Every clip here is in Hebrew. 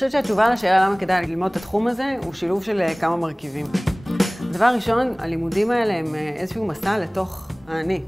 חושבת שהתשובה לשאלה למה כדאי ללמוד את התחום הזה הוא שילוב של כמה מרכיבים. דבר ראשון, הלימודים האלה הם איזשהו מסע לתוך האני.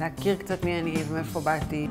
להכיר קצת מי אני ומאיפה באתי.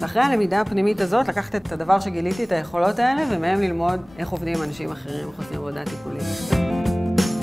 ואחרי הלמידה הפנימית הזאת, לקחת את הדבר שגיליתי, את היכולות האלה, ומהם ללמוד איך עובדים עם אנשים אחרים, איך עושים עבודה טיפולית.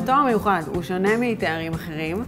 תואר מיוחד, הוא שונה מתארים אחרים.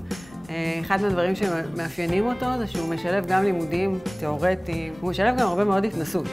אחד מהדברים שמאפיינים אותו זה שהוא משלב גם לימודים תיאורטיים, הוא משלב גם הרבה מאוד התנסות.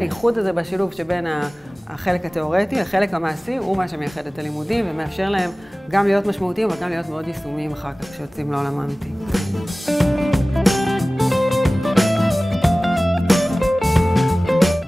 האיחוד הזה בשילוב שבין החלק התיאורטי לחלק המעשי הוא מה שמייחד את הלימודים ומאפשר להם גם להיות משמעותיים, אבל גם להיות מאוד יישומיים אחר כך כשיוצאים לעולם האמיתי.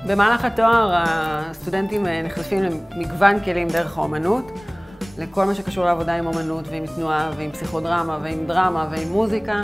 במהלך התואר הסטודנטים נחשפים למגוון כלים דרך האומנות, לכל מה שקשור לעבודה עם אומנות ועם תנועה ועם פסיכודרמה ועם דרמה ועם מוזיקה,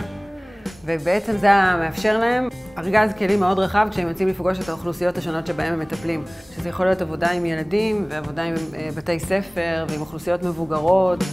ובעצם זה מאפשר להם ארגז כלים מאוד רחב כשהם יוצאים לפגוש את האוכלוסיות השונות שבהם הם מטפלים, שזה יכול להיות עבודה עם ילדים ועבודה עם בתי ספר ועם אוכלוסיות מבוגרות.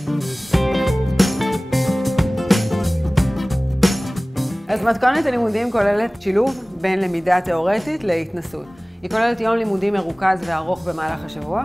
אז מתכונת הלימודים כוללת שילוב בין למידה תיאורטית להתנסות. היא כוללת יום לימודים מרוכז וארוך במהלך השבוע,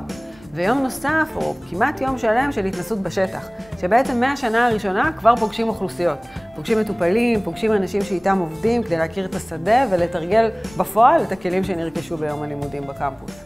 ויום נוסף, או כמעט יום שלם, של התנסות בשטח, שבעצם מהשנה הראשונה כבר פוגשים אוכלוסיות. פוגשים מטופלים, פוגשים אנשים שאיתם עובדים כדי להכיר את השדה ולתרגל בפועל את הכלים שנרכשו ביום הלימודים בקמפוס.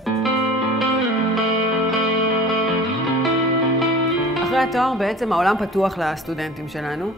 אחרי התואר בעצם העולם פתוח לסטודנטים שלנו.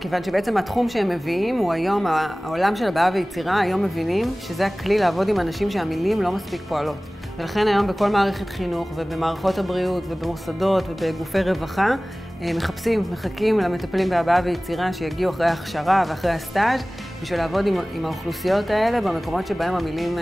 כיוון שבעצם התחום שהם מביאים הוא היום, העולם של הבעה ויצירה, היום מבינים שזה הכלי לעבוד עם אנשים שהמילים לא מספיק פועלות. ולכן היום בכל מערכת חינוך ובמערכות הבריאות ובמוסדות ובגופי רווחה מחפשים, מחכים למטפלים בהבעה ויצירה שיגיעו אחרי ההכשרה ואחרי הסטאז' בשביל לעבוד עם, עם האוכלוסיות האלה במקומות שבהם המילים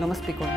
לא מספיקות.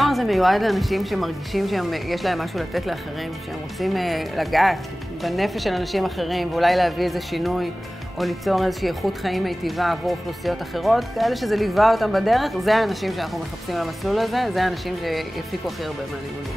התואר הזה מיועד לאנשים שמרגישים שיש להם משהו לתת לאחרים, שהם רוצים לגעת בנפש של אנשים אחרים ואולי להביא איזה שינוי או ליצור איזושהי איכות חיים מיטיבה עבור אוכלוסיות אחרות, כאלה שזה ליווה אותם בדרך, זה האנשים שאנחנו מחפשים למסלול הזה, זה האנשים שיפיקו הכי הרבה מהלימודים.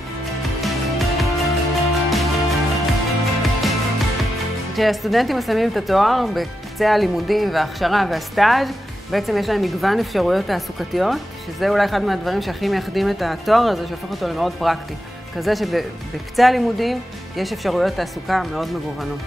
כשהסטודנטים מסיימים את התואר, בקצה הלימודים וההכשרה והסטאז' בעצם יש להם מגוון אפשרויות תעסוקתיות, שזה אולי אחד מהדברים שהכי מייחדים את התואר הזה, שהופך אותו למאוד פרקטי. כזה שבקצה הלימודים יש אפשרויות תעסוקה מאוד מגוונות.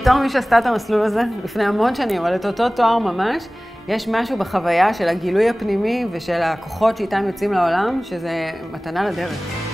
בתור מי שעשתה את המסלול הזה לפני המון שנים, אבל את אותו תואר ממש, יש משהו בחוויה של הגילוי הפנימי ושל הכוחות שאיתם יוצאים לעולם, שזה מתנה לדרך.